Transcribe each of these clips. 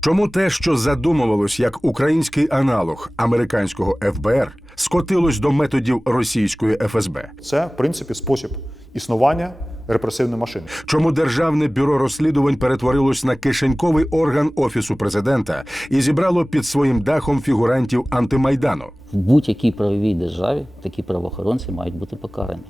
Чому те, що задумувалось як український аналог американського ФБР, скотилось до методів російської ФСБ? Це, в принципі, спосіб існування репресивної машини. Чому державне бюро розслідувань перетворилось на кишеньковий орган офісу президента і зібрало під своїм дахом фігурантів антимайдану? В будь-якій правовій державі такі правоохоронці мають бути покарані.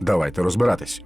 Давайте розбиратись.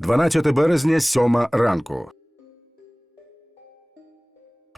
«12 березня, 7 ранку.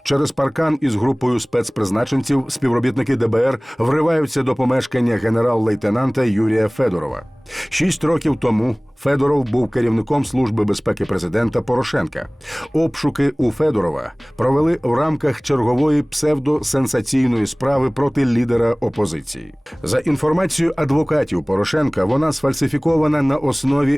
Через паркан із групою спецпризначенців співробітники ДБР вриваються до помешкання генерал-лейтенанта Юрія Федорова. Шість років тому Федоров був керівником Служби безпеки президента Порошенка. Обшуки у Федорова провели в рамках чергової псевдосенсаційної справи проти лідера опозиції. За інформацією адвокатів Порошенка, вона сфальсифікована на основі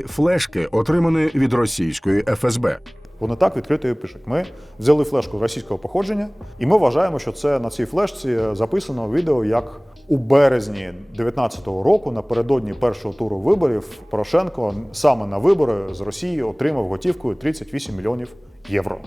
флешки, отриманої від російської ФСБ. Вони так відкрито її пишуть: ми взяли флешку російського походження, і ми вважаємо, що це на цій флешці записано відео, як у березні 2019 року, напередодні першого туру виборів, Порошенко саме на вибори з Росії отримав готівкою 38 мільйонів євро.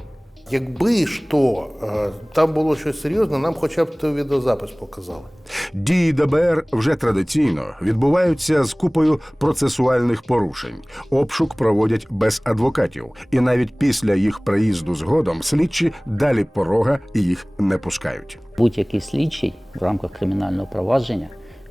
Якби ж то е, там було щось серйозне, нам хоча б той відеозапис показали. Дії ДБР вже традиційно відбуваються з купою процесуальних порушень. Обшук проводять без адвокатів, і навіть після їх приїзду згодом слідчі далі порога їх не пускають. Будь-який слідчий в рамках кримінального провадження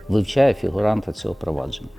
вивчає фігуранта цього провадження.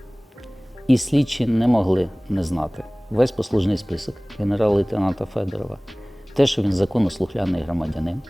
І слідчі не могли не знати весь послужний список генерал-лейтенанта Федорова, те, що він законослухляний громадянин,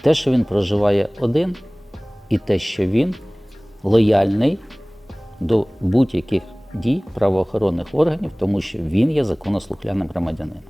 те, що він проживає один, і те, що він лояльний до будь-яких дій правоохоронних органів, тому що він є законослухляним громадянином.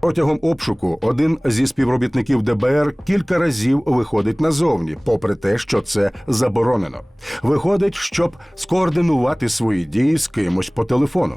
Протягом обшуку один зі співробітників ДБР кілька разів виходить назовні, попри те, що це заборонено. Виходить, щоб скоординувати свої дії з кимось по телефону.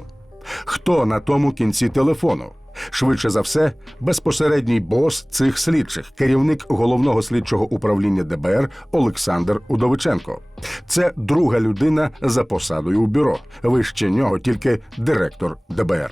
Хто на тому кінці телефону? Швидше за все, безпосередній бос цих слідчих, керівник головного слідчого управління ДБР Олександр Удовиченко. Це друга людина за посадою у бюро. Вище нього тільки директор ДБР.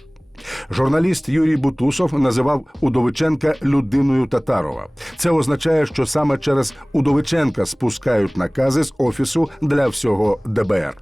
Журналіст Юрій Бутусов називав Удовиченка людиною Татарова. Це означає, що саме через Удовиченка спускають накази з офісу для всього ДБР.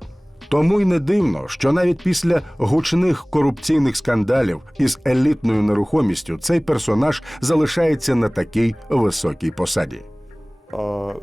Тому й не дивно, що навіть після гучних корупційних скандалів із елітною нерухомістю цей персонаж залишається на такій високій посаді.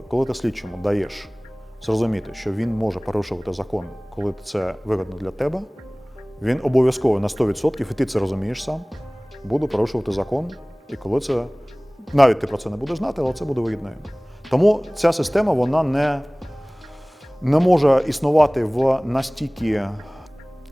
Коли ти слідчому даєш зрозуміти, що він може порушувати закон, коли це вигодно для тебе, він обов'язково на 100%, і ти це розумієш сам, буде порушувати закон. І коли це навіть ти про це не будеш знати, але це буде вигідно. Тому ця система вона не, не може існувати в настільки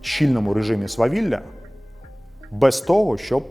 щільному режимі свавілля без того, щоб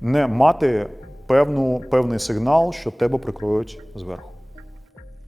не мати певну, певний сигнал, що тебе прикроють зверху.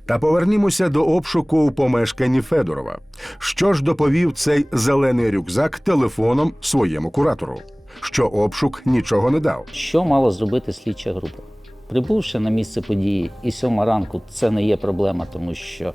Та повернімося до обшуку у помешканні Федорова. Що ж доповів цей зелений рюкзак телефоном своєму куратору? Що обшук нічого не дав. Що мала зробити слідча група? Прибувши на місце події і сьома ранку, це не є проблема, тому що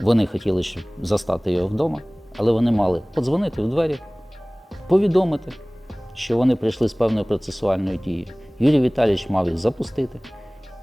вони хотіли щоб застати його вдома, але вони мали подзвонити в двері, повідомити, що вони прийшли з певною процесуальною дією. Юрій Віталійович мав їх запустити,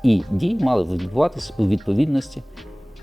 і дії мали відбуватися у відповідності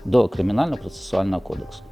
до Кримінально-процесуального кодексу.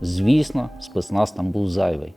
Звісно, спецназ там був зайвий.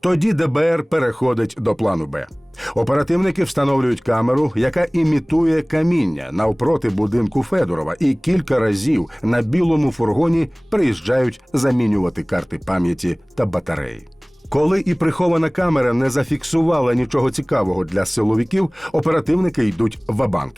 Тоді ДБР переходить до плану Б. Оперативники встановлюють камеру, яка імітує каміння навпроти будинку Федорова, і кілька разів на білому фургоні приїжджають замінювати карти пам'яті та батареї. Коли і прихована камера не зафіксувала нічого цікавого для силовиків, оперативники йдуть в банк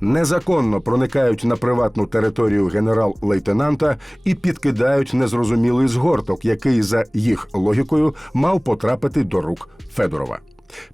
Незаконно проникають на приватну територію генерал-лейтенанта і підкидають незрозумілий згорток, який за їх логікою мав потрапити до рук Федорова.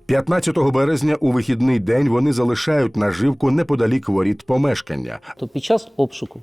15 березня у вихідний день вони залишають наживку неподалік воріт помешкання. То під час обшуку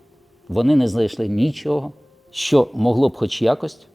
вони не знайшли нічого, що могло б хоч якось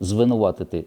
звинуватити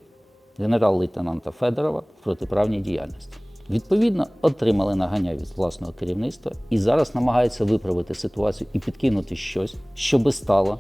генерал-лейтенанта Федорова в протиправній діяльності. Відповідно, отримали нагання від власного керівництва і зараз намагаються виправити ситуацію і підкинути щось, що би стало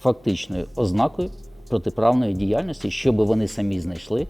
фактичною ознакою протиправної діяльності, що би вони самі знайшли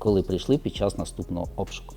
коли прийшли під час наступного обшуку.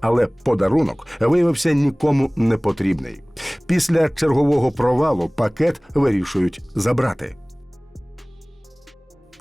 Але подарунок виявився нікому не потрібний. Після чергового провалу пакет вирішують забрати.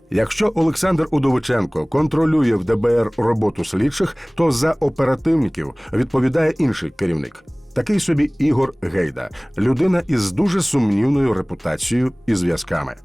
Якщо Олександр Удовиченко контролює в ДБР роботу слідчих, то за оперативників відповідає інший керівник. Такий собі Ігор Гейда, людина із дуже сумнівною репутацією і зв'язками.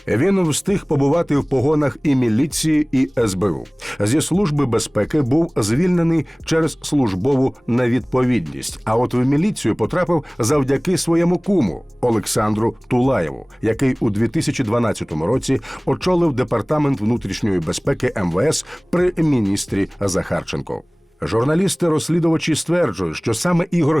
Він встиг побувати в погонах і міліції, і СБУ. Зі служби безпеки був звільнений через службову невідповідність. А от в міліцію потрапив завдяки своєму куму Олександру Тулаєву, який у 2012 році очолив департамент внутрішньої безпеки МВС при міністрі Захарченко. Журналісти-розслідувачі стверджують, що саме Ігор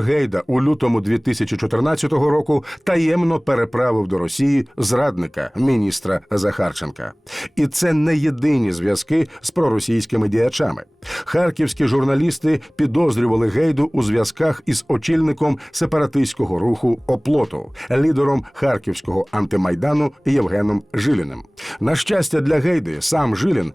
Гейда у лютому 2014 року таємно переправив до Росії зрадника міністра Захарченка. І це не єдині зв'язки з проросійськими діячами. Харківські журналісти підозрювали Гейду у зв'язках із очільником сепаратистського руху Оплоту, лідером харківського антимайдану Євгеном Жиліним. На щастя для Гейди, сам Жилін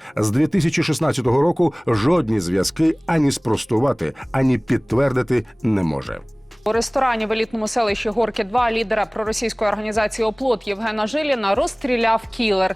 з 2016 року жодні зв'язки ані спростувати, ані підтвердити не може. У ресторані в елітному селищі Горки 2 лідера проросійської організації Оплот Євгена Жиліна розстріляв кілер.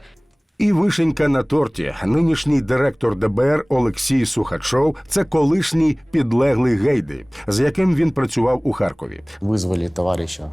І вишенька на торті. Нинішній директор ДБР Олексій Сухачов це колишній підлеглий Гейди, з яким він працював у Харкові. Вызвали товарища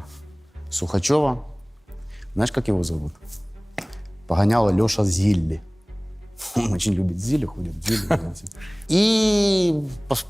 Сухачева. Знаешь, как его зовут? Погоняла Леша Зилли. Он очень любит Зилли, ходит в Зилли. И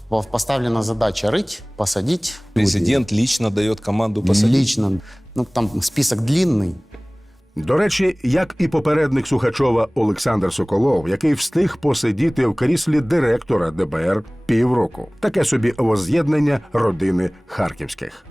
поставлена задача рыть, посадить. Президент лично дает команду посадить. Лично. Ну, там список длинный. До речі, як і попередник Сухачова Олександр Соколов, який встиг посидіти в кріслі директора ДБР півроку. Таке собі воз'єднання родини Харківських.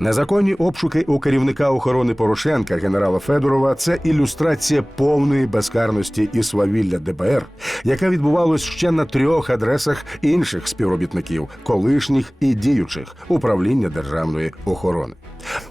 Незаконні обшуки у керівника охорони Порошенка генерала Федорова це ілюстрація повної безкарності і свавілля ДБР, яка відбувалась ще на трьох адресах інших співробітників, колишніх і діючих управління державної охорони.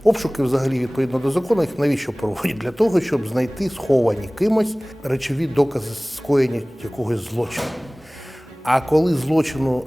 Обшуки, взагалі, відповідно до закону, їх навіщо проводять? Для того, щоб знайти сховані кимось речові докази скоєння якогось злочину. А коли злочину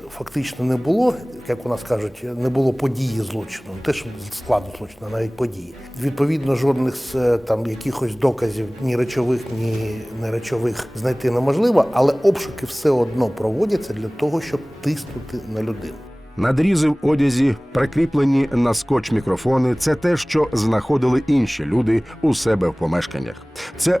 фактично не було, як у нас кажуть, не було події злочину, не те, що складу злочину, а навіть події. Відповідно, жодних е, там якихось доказів ні речових, ні неречових знайти неможливо, але обшуки все одно проводяться для того, щоб тиснути на людину. Надрізи в одязі, прикріплені на скотч мікрофони це те, що знаходили інші люди у себе в помешканнях. Це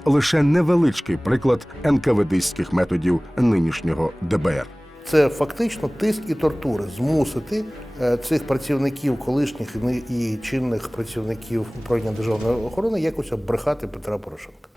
лише невеличкий приклад НКВДських методів нинішнього ДБР. Це фактично тиск і тортури змусити е, цих працівників, колишніх і чинних працівників управління державної охорони якось оббрехати Петра Порошенка.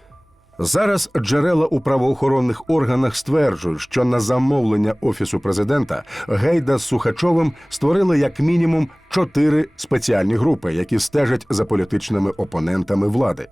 Зараз джерела у правоохоронних органах стверджують, що на замовлення офісу президента Гейда з Сухачовим створили як мінімум чотири спеціальні групи, які стежать за політичними опонентами влади.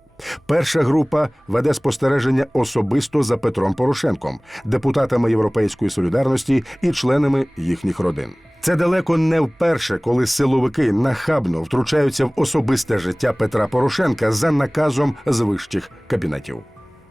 Перша група веде спостереження особисто за Петром Порошенком, депутатами Європейської солідарності і членами їхніх родин. Це далеко не вперше, коли силовики нахабно втручаються в особисте життя Петра Порошенка за наказом з вищих кабінетів.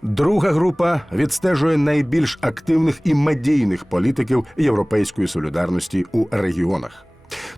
Друга група відстежує найбільш активних і медійних політиків Європейської солідарності у регіонах.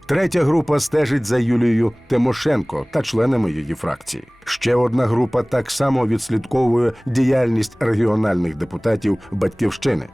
Третя група стежить за Юлією Тимошенко та членами її фракції. Ще одна група так само відслідковує діяльність регіональних депутатів Батьківщини.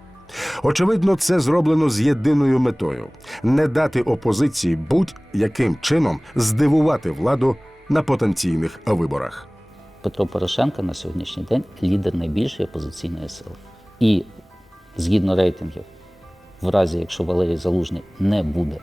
Очевидно, це зроблено з єдиною метою не дати опозиції будь-яким чином здивувати владу на потенційних виборах. Петро Порошенко на сьогоднішній день лідер найбільшої опозиційної сили. І згідно рейтингів, в разі якщо Валерій Залужний не буде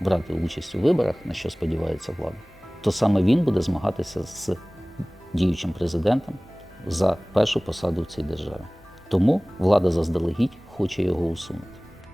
брати участь у виборах, на що сподівається влада, то саме він буде змагатися з діючим президентом за першу посаду в цій державі. Тому влада заздалегідь хоче його усунути.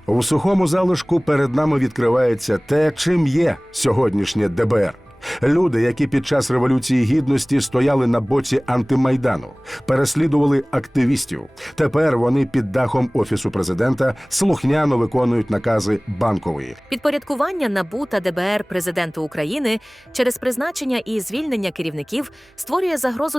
У сухому залишку перед нами відкривається те, чим є сьогоднішнє ДБР. Люди, які під час революції гідності стояли на боці антимайдану, переслідували активістів. Тепер вони під дахом офісу президента слухняно виконують накази банкової. Підпорядкування НАБУ та ДБР президенту України через призначення і звільнення керівників створює загрозу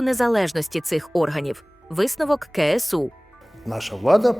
незалежності цих органів. Висновок КСУ. Наша влада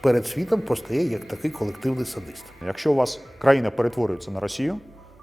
перед світом постає як такий колективний садист. Якщо у вас країна перетворюється на Росію,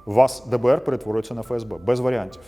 вас ДБР перетворюється на ФСБ без варіантів.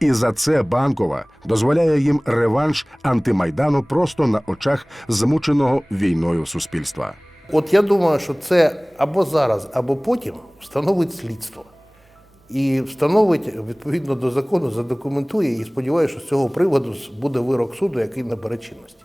І за це банкова дозволяє їм реванш антимайдану просто на очах змученого війною суспільства. От я думаю, що це або зараз, або потім встановить слідство. І встановить відповідно до закону, задокументує і сподіваюся, що з цього приводу буде вирок суду, який набере чинності.